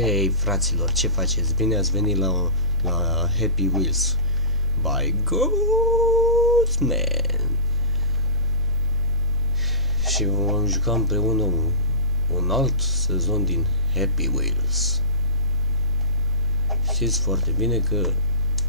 Hei, fraților, ce faceți? Bine ați venit la, la Happy Wheels by Ghostman. Și vom juca împreună un, un alt sezon din Happy Wheels. Știți foarte bine că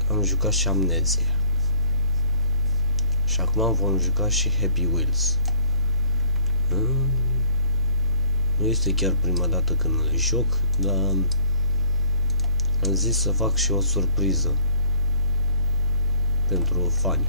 am jucat și Amnesia. Și acum vom juca și Happy Wheels. Hmm. Nu este chiar prima dată când le joc, dar am zis să fac și o surpriză pentru fani.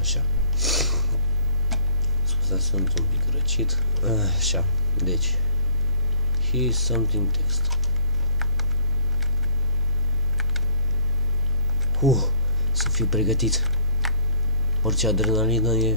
Așa. Scuzați, sunt un pic răcit. Așa, deci. Here's something text. Uh, să fiu pregătit. Orice adrenalină e,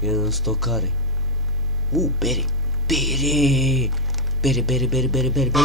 e în stocare. Uh, bere! Bere! Bere, bere, bere, bere, bere, bere!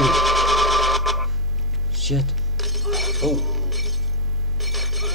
Shit! Oh!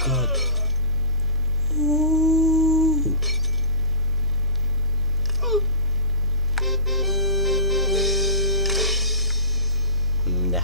God! Uh. Da.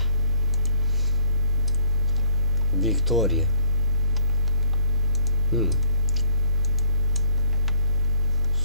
Victorie. Hmm.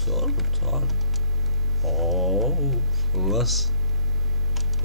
Salutar. Oh, frumos.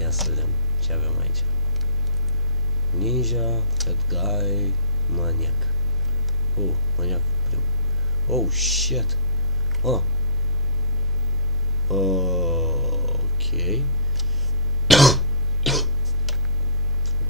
Ia să vedem ce avem aici. Ninja, bad guy, maniac. Oh, maniac prim. Oh, shit. Oh. Ok.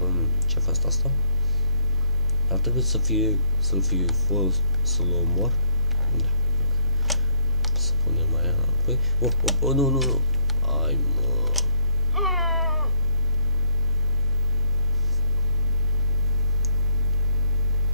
um, ce a fost asta? Ar trebui să fie, să-l fie fost, să-l omor. Da. Să punem mai înapoi. Oh, oh, oh, nu, nu, nu. Ai, mă.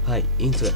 Hai, intră.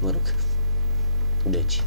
Mă rog. Deci.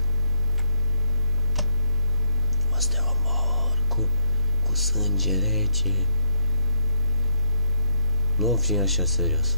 O să te omor cu, cu sânge rece. Nu fi așa serios.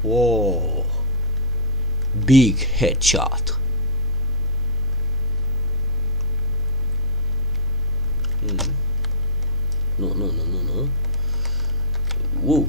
Whoa. Big headshot. Hmm. Nu, nu, nu, nu, nu. Uh.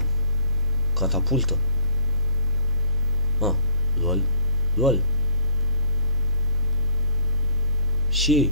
Catapultă. Ah, lol. Lol. Și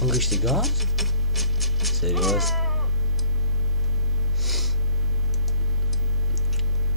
am câștigat? Serios?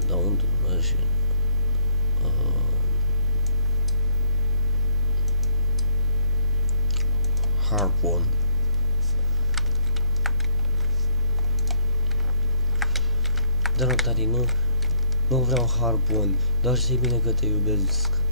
Da, unde merge? Uh, Harpoon. Dar nu, tari, nu, nu vreau harpun, doar știi bine că te iubesc.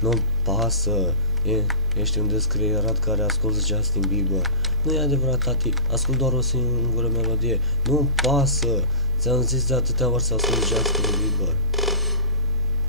Nu-mi pasă. E, ești un descrierat care ascultă Justin Bieber. Nu e adevărat, tati. Ascult doar o singură melodie. Nu-mi pasă. Ți-am zis de atâtea ori să ascult Justin Bieber.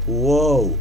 Wow!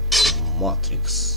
Matrix.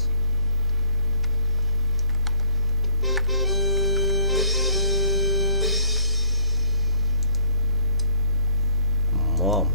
Mamă.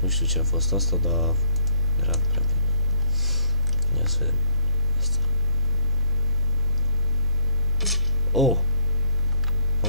Nu știu ce a fost asta, dar era prea bine. Ia să vedem. Asta. Oh! Ha?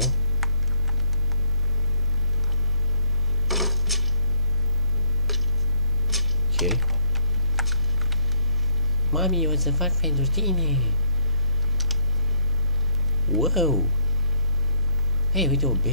Ok. Mami, eu o să fac pentru tine. Wow! Hei, uite o B.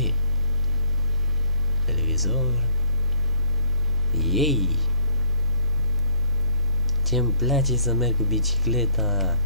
Televizor. Yay! Ce-mi place să merg cu bicicleta.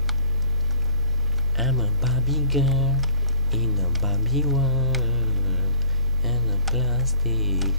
I'm a Barbie girl in a Barbie world. And a plastic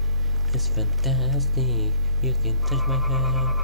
is fantastic. You can touch my hair.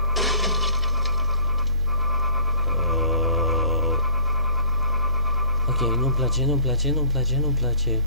Oh. Ok, nu-mi place, nu-mi place, nu-mi place, nu-mi place.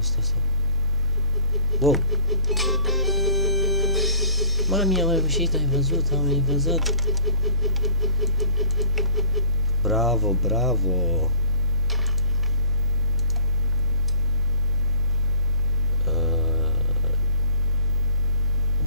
Dracu a fost asta? Wow! Mami, am reușit, ai văzut, am ai văzut. Bravo, bravo. Uh,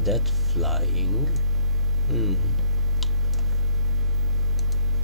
that flying. Hmm.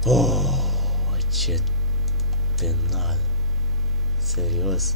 Oh, ce penal. Serios.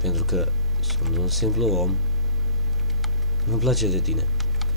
Pentru că sunt un simplu om. Nu-mi place de tine.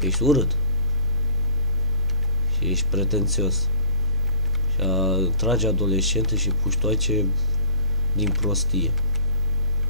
Ești urât. Și ești pretențios. Și trage adolescente și puștoace din prostie.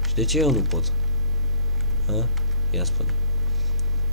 Și de ce eu nu pot? Ha? Ia spune.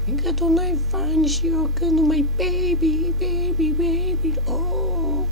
Încă tu n-ai fan și eu că numai baby, baby, baby, oh.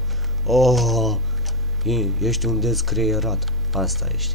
Oh, e, ești un descreierat. Asta ești.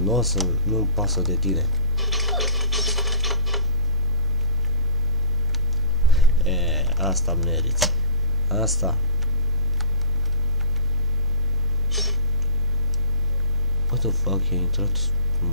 Nu o să, nu pasă de tine. E, asta meriți. Asta. What the fuck, e intrat în,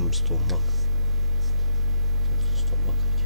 în stomac. Stomac aici.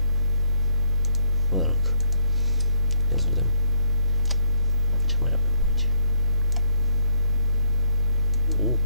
Mă rog. Ia să vedem. Ce mai avem aici? Uh.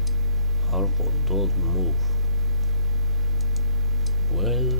Harpo, don't move. Well...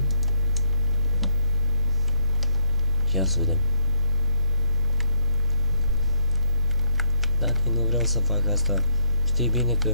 Ia să vedem. Dacă nu vreau să fac asta, știi bine că...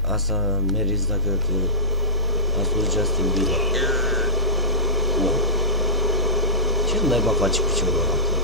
Asta meriți dacă te asculti Justin Bieber. Wow. Ce naiba face piciorul ăla?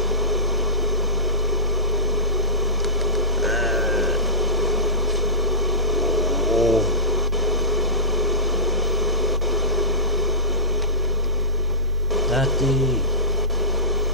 Tati,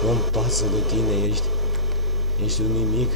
nu-mi pasă de tine, ești, ești un nimic.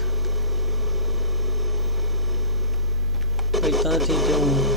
Păi tati, de un...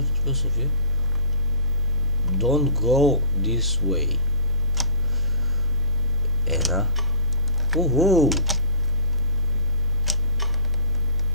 Asta trebuie să fie. Don't go this way. Ena. Uhu!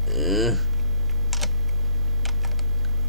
Uh.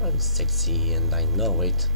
I'm sexy and I know it.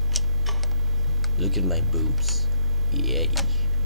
Look at my boobs. Yay.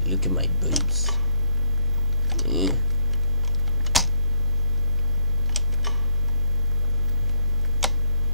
Look at my boobs. Mm.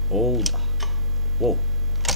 Hold. Whoa.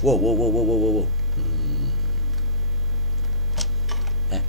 Whoa, whoa, whoa, whoa, whoa, whoa, whoa. Mm. Eh.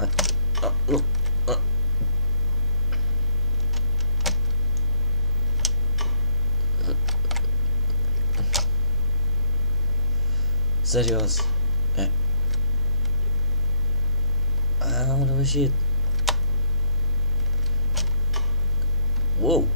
Ah, ah, no. Ah. Serios. Eh. Am reușit. Wow.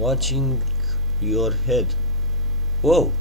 Watching your head. Whoa!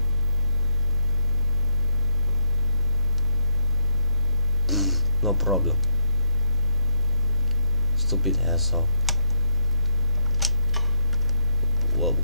no problem. Stupid asshole. Whoa.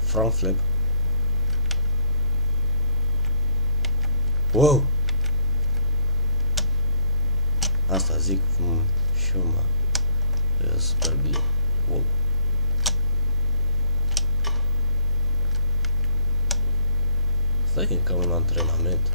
Front flip. Whoa! Asta zic mm, e super bine. Wow! Stai e ca un antrenament.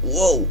Wow!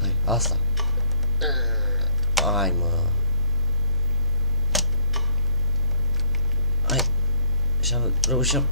Hai, asta. Ai, mă. Hai. Și reușeam.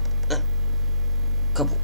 Capul.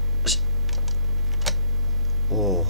Oh.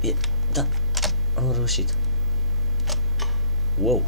E, da. Am reușit. Wow.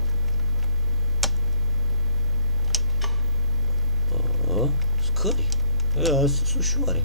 Uh, scări. Ăia sunt ușoare.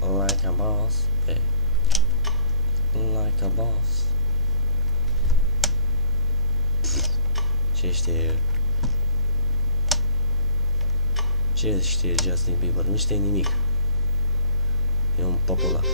Like a boss. Hey. Like a boss. Ce știe Ce știe Justin Bieber? Nu știe nimic. E un popular.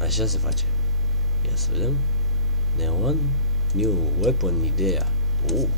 Așa se face. Ia să vedem. Neon. New weapon idea. Uh.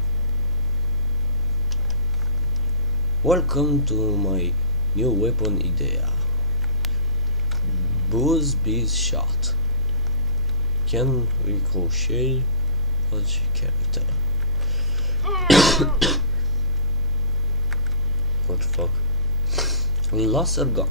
Welcome to my new weapon idea. Buzz Bees Shot. Can ricochet which character? what the fuck? Laser gun.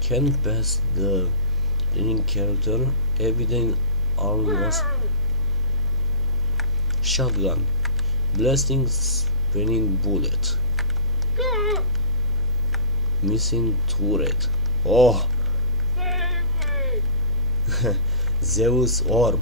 Can pass the running character evident almost shotgun. Blasting spinning bullet. Missing turret. Oh! Zeus orb.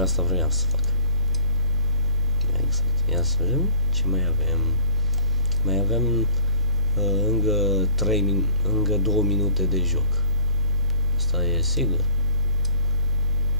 Asta vreau să fac. Exact. Ia să vedem ce mai avem. Mai avem uh, încă 3 min încă 2 minute de joc. Asta e sigur.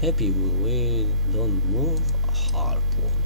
Happy we don't move harpoon.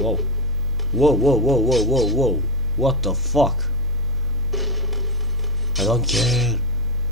Wow. Whoa, whoa, whoa, whoa, whoa, whoa. What the fuck? I don't care.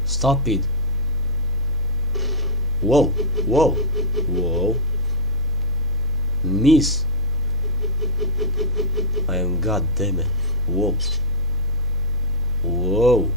Stop it. Whoa, whoa, whoa. Miss. I am god damn it. Whoa. Whoa.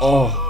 Oh.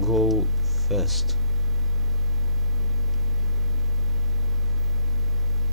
Go fast.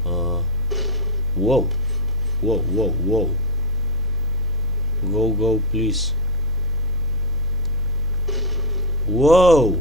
Uh. Whoa. Whoa, whoa, whoa. Go, go, please. Whoa!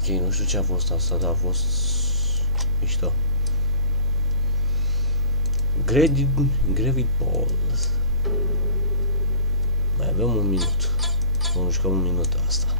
Ok, nu știu ce a fost asta, dar a fost mișto. Gravity, Gravity Balls. Mai avem un minut. Vom juca un minut asta.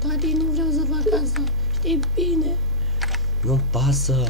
Tati, nu vreau să fac asta. Știi bine. Nu-mi pasă.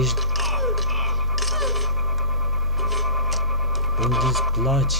Ești... Unde-ți place?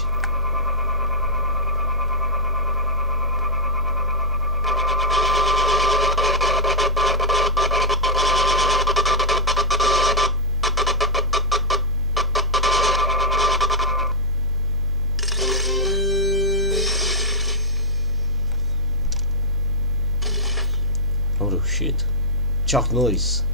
Chuck Norris.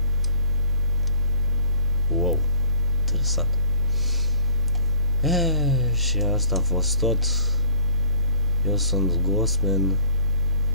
Wow, interesant. E, și asta a fost tot. Eu sunt Ghostman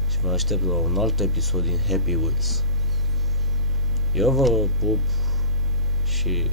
și vă aștept la un alt episod din Happy Wheels. Eu vă pup și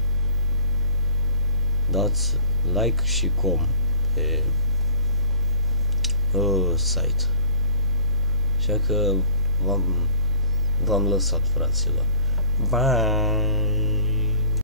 dați like și com pe uh, site. Așa că v-am v-am lăsat, fraților. Bye!